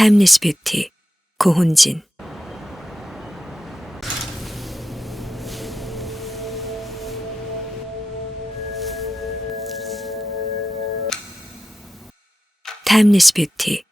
타임리스 뷰티 고혼진. 타임리스 뷰티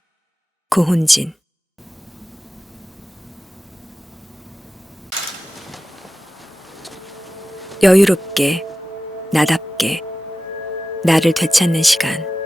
고혼진. 여유롭게 나답게 나를 되찾는 시간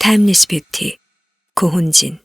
타임리스 뷰티 고혼진.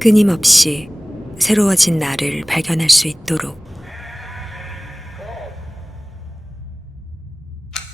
끊임없이 새로워진 나를 발견할 수 있도록.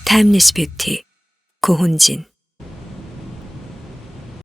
타임리스 뷰티 고혼진